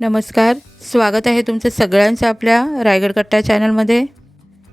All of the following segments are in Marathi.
नमस्कार स्वागत आहे तुमचं सगळ्यांचं आपल्या रायगड कट्टा चॅनलमध्ये.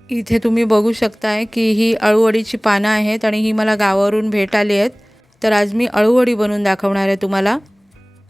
इथे तुम्ही बघू शकताय की ही अळूवडीची पानं आहेत आणि ही मला गावावरून भेट आली आहेत. तर आज मी अळूवडी बनवून दाखवणार आहे तुम्हाला.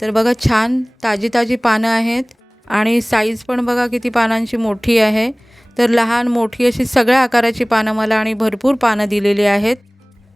तर बघा छान ताजी ताजी पानं आहेत आणि साईज पण बघा किती पानांची मोठी आहे. तर लहान मोठी अशी सगळ्या आकाराची पानं मला आणि भरपूर पानं दिलेली आहेत.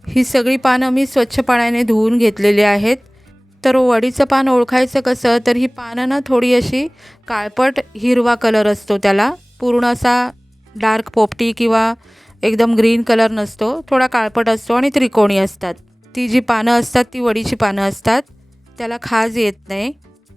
ही सगळी पानं मी स्वच्छ पाण्याने धुवून घेतलेली आहेत. तर वडीचं पान ओळखायचं कसं? तर ही पानं ना थोडी अशी काळपट हिरवा कलर असतो त्याला. पूर्ण असा डार्क पोपटी किंवा एकदम ग्रीन कलर नसतो. थोडा काळपट असतो आणि त्रिकोणी असतात. ती जी पानं असतात ती वडीची पानं असतात. त्याला खाज येत नाही.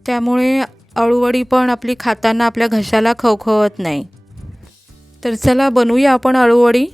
त्यामुळे अळूवडी पण आपली खाताना आपल्या घशाला खवखवत नाही. तर चला बनवूया आपण अळूवडी.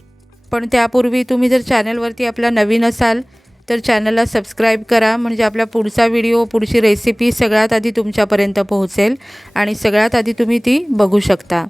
पण त्यापूर्वी तुम्ही जर चॅनलवरती आपला नवीन असाल तर चॅनलला सबस्क्राईब करा. म्हणजे आपला पुढचा व्हिडिओ पुढची रेसिपी सगळ्यात आधी तुमच्यापर्यंत पोहोचेल आणि सगळ्यात आधी तुम्ही ती बघू शकता.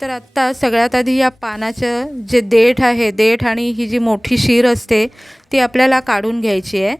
तर आत्ता सगळ्यात आधी या पानाचं जे देठ आहे देठ आणि ही जी मोठी शीर असते ती आपल्याला काढून घ्यायची आहे.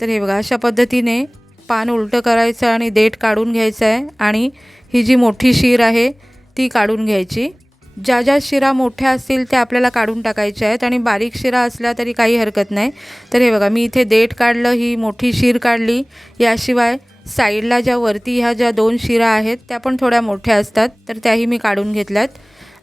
तर हे बघा अशा पद्धतीने पान उलटं करायचं आणि देठ काढून घ्यायचं आहे आणि ही जी मोठी शीर आहे ती काढून घ्यायची. ज्या ज्या शिरा मोठ्या असतील त्या आपल्याला काढून टाकायच्या आहेत आणि बारीक शिरा असल्या तरी काही हरकत नाही. तर हे बघा मी इथे देठ काढलं ही मोठी शीर काढली. याशिवाय साईडला ज्या वरती ह्या ज्या दोन शिरा आहेत त्या पण थोड्या मोठ्या असतात. तर त्याही मी काढून घेतल्यात.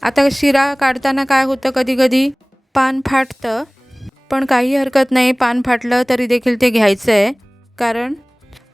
आता शिरा काढताना काय होतं कधी कधी पान फाटतं पण काही हरकत नाही. पान फाटलं तरी देखील ते घ्यायचं आहे कारण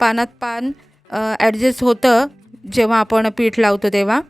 पानात पान ॲडजस्ट होतं जेव्हा आपण पीठ लावतो तेव्हा.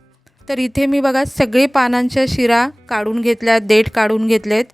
तर इथे मी बघा सगळी पानांच्या शिरा काढून घेतल्यात देठ काढून घेतलेत.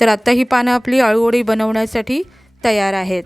तर आत्ता ही पानं आपली अळूवडी बनवण्यासाठी तयार आहेत.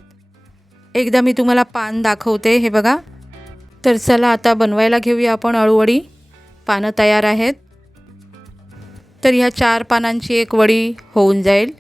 एकदा मी तुम्हाला पान दाखवते हे बघा. तर चला आता बनवायला घेऊया आपण अळूवडी. पानं तयार आहेत. तर ह्या चार पानांची एक वडी होऊन जाईल.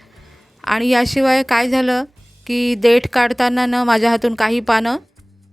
आणि याशिवाय काय झालं की देठ काढताना न माझ्या हातून काही पानं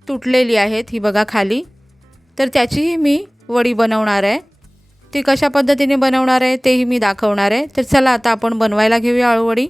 तुटलेली आहेत ही बघा खाली. तर त्याचीही मी वडी बनवणार आहे. ती कशा पद्धतीने बनवणार आहे तेही मी दाखवणार आहे. तर चला आता आपण बनवायला घेऊया अळूवडी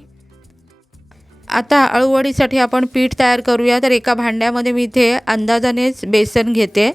आता अळूवडीसाठी आपण पीठ तयार करूया. तर एका भांड्यामध्ये मी इथे अंदाजानेच बेसन घेते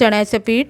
चण्याचं पीठ.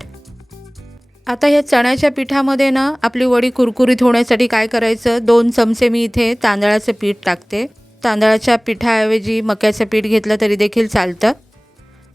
आता ह्या चण्याच्या पिठामध्ये ना आपली वडी कुरकुरीत होण्यासाठी काय करायचं दोन चमचे मी इथे तांदळाचं पीठ टाकते. तांदळाच्या पिठाऐवजी मक्याचं पीठ घेतलं तरी देखील चालतं.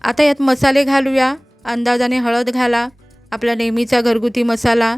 आता यात मसाले घालूया. अंदाजाने हळद घाला. आपला नेहमीचा घरगुती मसाला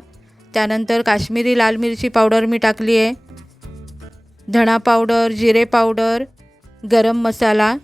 त्यानंतर काश्मीरी लाल मिरची पावडर मी टाकली आहे धणा पावडर जिरे पावडर गरम मसाला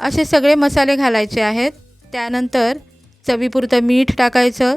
असे सगळे मसाले घालायचे आहेत. त्यानंतर चवीपुरतं मीठ टाकायचं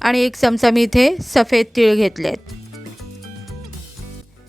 आणि एक चमचा मी इथे सफेद तीळ घेतलेत.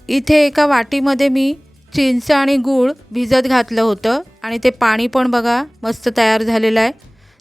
इथे एका वाटीमध्ये मी चिंच आणि गूळ भिजत घातलं होतं आणि ते पाणी पण बघा मस्त तयार झालेलं आहे.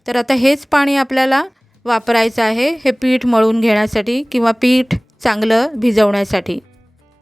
तर आता हेच पाणी आपल्याला वापरायचं आहे हे पीठ मळून घेण्यासाठी किंवा पीठ चांगलं भिजवण्यासाठी.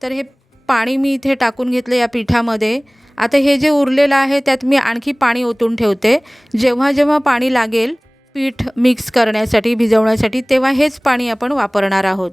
तर हे पाणी मी इथे टाकून घेतलं या पिठामध्ये. आता हे जे उरलेलं आहे त्यात मी आणखी पाणी ओतून ठेवते. जेव्हा जेव्हा पाणी लागेल पीठ मिक्स करण्यासाठी भिजवण्यासाठी तेव्हा हेच पाणी आपण वापरणार आहोत.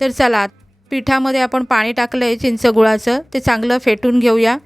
तर चला पिठामध्ये आपण पाणी टाकलं आहे चिंच गुळाचं ते चांगलं फेटून घेऊया.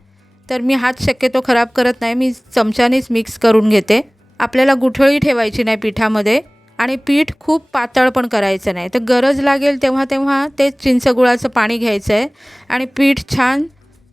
तर मी हात शक्यतो खराब करत नाही मी चमच्यानेच मिक्स करून घेते. आपल्याला गुठळी ठेवायची नाही पिठामध्ये. आणि पीठ खूप पातळ पण करायचं नाही. तर गरज लागेल तेव्हा तेव्हा ते चिंचगुळाचं पाणी घ्यायचं आहे आणि पीठ छान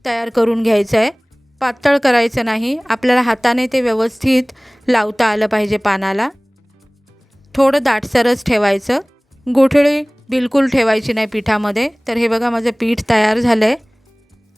तयार करून घ्यायचं आहे पातळ करायचं नाही. आपल्याला हाताने ते व्यवस्थित लावता आलं पाहिजे पानाला. थोडं दाटसरच ठेवायचं. गुठळी बिलकुल ठेवायची नाही पिठामध्ये. तर हे बघा माझं पीठ तयार झालं आहे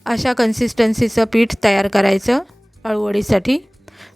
अशा कन्सिस्टन्सीचं पीठ तयार करायचं अळूवडीसाठी.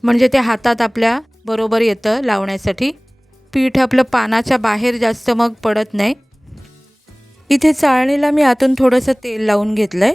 म्हणजे ते हातात आपल्या बरोबर येतं लावण्यासाठी. पीठ आपलं पानाच्या बाहेर जास्त मग पडत नाही. इथे चाळणीला मी आतून थोडंसं तेल लावून घेतलं आहे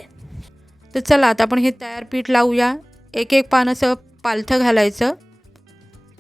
तर चला आता आपण हे तयार पीठ लावूया. एक एक पान असं पालथं घालायचं.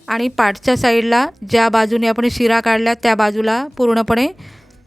आणि पाठच्या साईडला ज्या बाजूने आपण शिरा काढल्या त्या बाजूला पूर्णपणे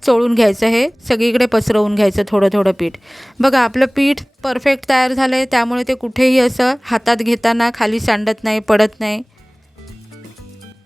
चोळून घ्यायचं हे. सगळीकडे पसरवून घ्यायचं थोडं थोडं पीठ. बघा आपलं पीठ परफेक्ट तयार झालं आहे त्यामुळे ते कुठेही असं हातात घेताना खाली सांडत नाही पडत नाही.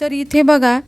तर इथे बघा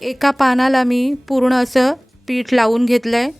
एका पानाला मी पूर्ण असं पीठ लावून घेतलं आहे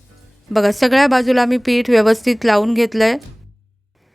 बघा सगळ्या बाजूला मी पीठ व्यवस्थित लावून घेतलं आहे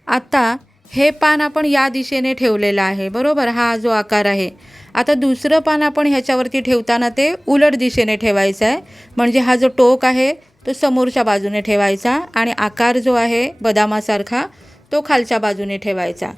आता हे पान आपण या दिशेने ठेवलेलं आहे. बरोबर? हा जो आकार आहे. आता दुसरं पान आपण ह्याच्यावरती ठेवताना ते उलट दिशेने ठेवायचं आहे. म्हणजे हा जो टोक आहे तो समोरच्या बाजूने ठेवायचा आणि आकार जो आहे बदामासारखा तो खालच्या बाजूने ठेवायचा.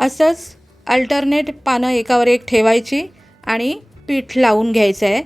असंच अल्टरनेट पानं एकावर एक ठेवायची आणि पीठ लावून घ्यायचं आहे.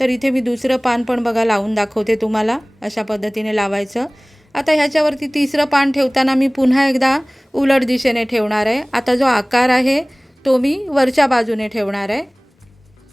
तर इथे मी दुसरं पान पण बघा लावून दाखवते तुम्हाला. अशा पद्धतीने लावायचं. आता ह्याच्यावरती तिसरं पान ठेवताना मी पुन्हा एकदा उलट दिशेने ठेवणार आहे. आता जो आकार आहे तो मी वरच्या बाजूने ठेवणार आहे.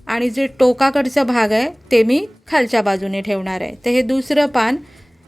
आणि जे टोकाकडचा भाग आहे ते मी खालच्या बाजूने ठेवणार आहे. तर हे दुसरं पान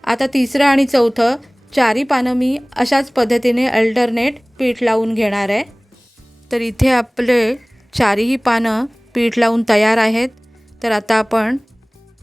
आता तिसरं आणि चौथं चारी पानं मी अशाच पद्धतीने अल्टरनेट पीठ लावून घेणार आहे. तर इथे आपले चारही पानं पीठ लावून तयार आहेत. तर आता आपण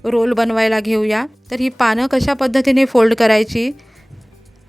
रोल बनवायला घेऊया. तर ही पानं कशा पद्धतीने फोल्ड करायची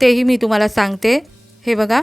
तेही मी तुम्हाला सांगते. हे बघा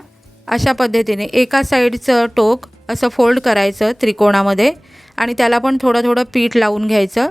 अशा पद्धतीने एका साईडचं टोक असं फोल्ड करायचं त्रिकोणामध्ये आणि त्याला पण थोडं थोडं पीठ लावून घ्यायचं.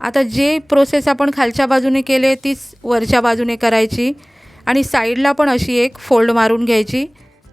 आता जे प्रोसेस आपण खालच्या बाजूने केले तीच वरच्या बाजूने करायची आणि साईडला पण अशी एक फोल्ड मारून घ्यायची.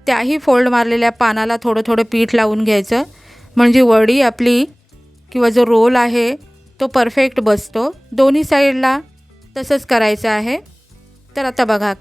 त्याही फोल्ड मारलेल्या पानाला थोडं थोडं पीठ लावून घ्यायचं. म्हणजे वडी आपली किंवा जो रोल आहे तो परफेक्ट बसतो. दोन्ही साईडला तसंच करायचं आहे. तर आता बघा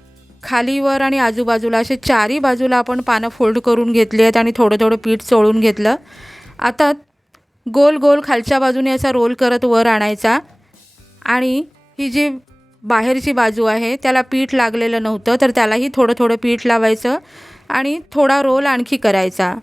खालीवर आणि आजूबाजूला असे चारही बाजूला आपण पानं फोल्ड करून घेतली आहेत आणि थोडं थोडं पीठ चोळून घेतलं. आता गोल गोल खालच्या बाजूने असा रोल करत वर आणायचा. आणि ही जी बाहेरची बाजू आहे त्याला पीठ लागलेलं नव्हतं तर त्यालाही थोडं थोडं पीठ लावायचं. आणि थोडा रोल आणखी करायचा.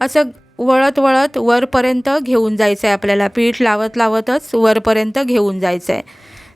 असं वळत वळत वरपर्यंत घेऊन जायचं आहे आपल्याला. पीठ लावत लावतच वरपर्यंत घेऊन जायचं आहे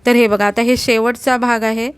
तर हे बघा आता हे शेवटचा भाग आहे.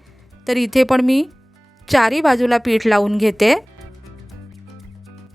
तर इथे पण मी चारी बाजूला पीठ लावून घेते.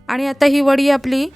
आणि आता ही वडी आपली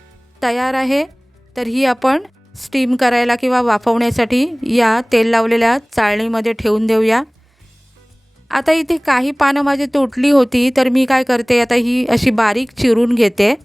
तयार आहे. तर ही आपण स्टीम करायला किंवा वाफवण्यासाठी या तेल लावलेल्या चाळणीमध्ये ठेवून देऊया. आता इथे काही पानं माझी तुटली होती तर मी काय करते आता ही अशी बारीक चिरून घेते.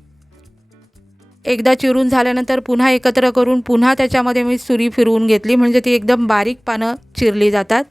एकदा चिरून झाल्यानंतर पुन्हा एकत्र करून पुन्हा त्याच्यामध्ये मी सुरी फिरवून घेतली म्हणजे ती एकदम बारीक पानं चिरली जातात.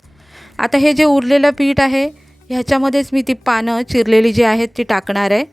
आता हे जे उरलेलं पीठ आहे ह्याच्यामध्येच मी ती पानं चिरलेली जी आहेत ती टाकणार आहे.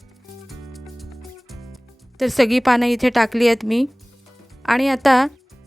तर सगळी पानं इथे टाकली आहेत मी. आणि आता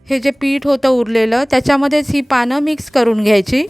हे जे पीठ होतं उरलेलं त्याच्यामध्येच ही पानं मिक्स करून घ्यायची.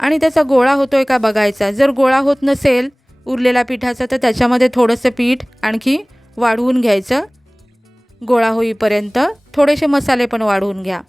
आणि त्याचा गोळा होतो आहे का बघायचा. जर गोळा होत नसेल उरलेला पिठाचा तर त्याच्यामध्ये थोडंसं पीठ आणखी वाढवून घ्यायचं. गोळा होईपर्यंत थोडेसे मसाले पण वाढवून घ्या.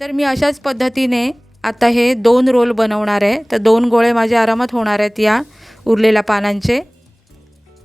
तर मी अशाच पद्धतीने आता हे दोन रोल बनवणार आहे. तर दोन गोळे माझे आरामात होणार आहेत या उरलेल्या पानांचे.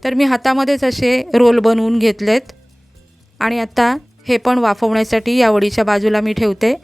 तर मी हातामध्येच असे रोल बनवून घेतलेत. आणि आता हे पण वाफवण्यासाठी या वडीच्या बाजूला मी ठेवते.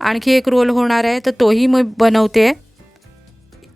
आणखी एक रोल होणार आहे तर तोही मी बनवते.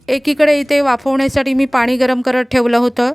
एकीकडे इथे वाफवण्यासाठी मी पाणी गरम करत ठेवलं होतं.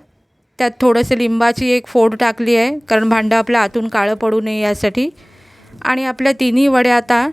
त्यात थोडंसं लिंबाची एक फोड टाकली आहे कारण भांडं आपलं आतून काळं पडू नये यासाठी. आणि आपल्या तिन्ही वड्या आता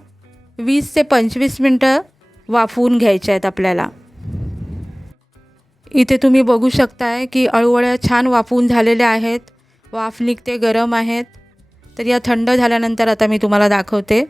वीस ते पंचवीस मिनटं वाफवून घ्यायच्या आहेत आपल्याला. इथे तुम्ही बघू शकताय की अळूवळ्या छान वाफवून झालेल्या आहेत. वाफ निघते गरम आहेत. तर या थंड झाल्यानंतर आता मी तुम्हाला दाखवते.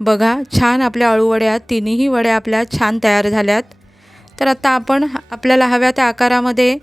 बघा छान आपल्या अळूवड्या तिन्ही वड्या आपल्या छान तयार झाल्यात. तर आता आपण आपल्याला हव्या त्या आकारामध्ये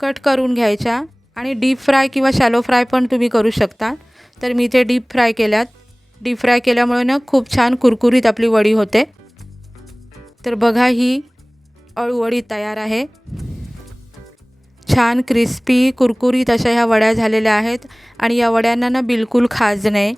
कट करून घ्यायच्या आणि डीप फ्राय किंवा शॅलो फ्राय पण तुम्ही करू शकता. तर मी इथे डीप फ्राय केल्यात. डीप फ्राय केल्यामुळे ना खूप छान कुरकुरीत आपली वडी होते. तर बघा ही अळूवडी तयार आहे. छान क्रिस्पी कुरकुरीत अशा ह्या वड्या झालेल्या आहेत आणि या वड्यांना ना बिलकुल खाज नाही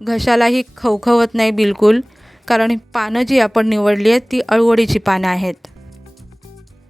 घशालाही खवखवत नाही बिलकुल कारण पानं जी आपण निवडली आहेत ती अळूवडीची पानं आहेत.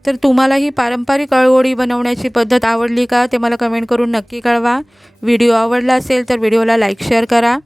तर तुम्हाला ही पारंपरिक अळवोळी बनवण्याची पद्धत आवडली का? ते मला कमेंट करून नक्की कळवा. व्हिडिओ आवडला असेल तर व्हिडिओला लाईक शेअर करा.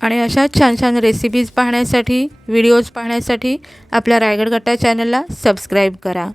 आणि अशाच छान छान रेसिपीज पाहण्यासाठी व्हिडिओज पाहण्यासाठी आपल्या रायगड गट्टा चॅनलला सबस्क्राईब करा.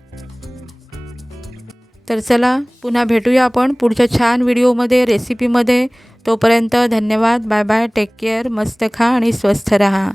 तर चला पुन्हा भेटूया आपण पुढच्या छान व्हिडिओमध्ये रेसिपीमध्ये तोपर्यंत धन्यवाद. बाय बाय टेक केअर मस्त खा आणि स्वस्थ रहा.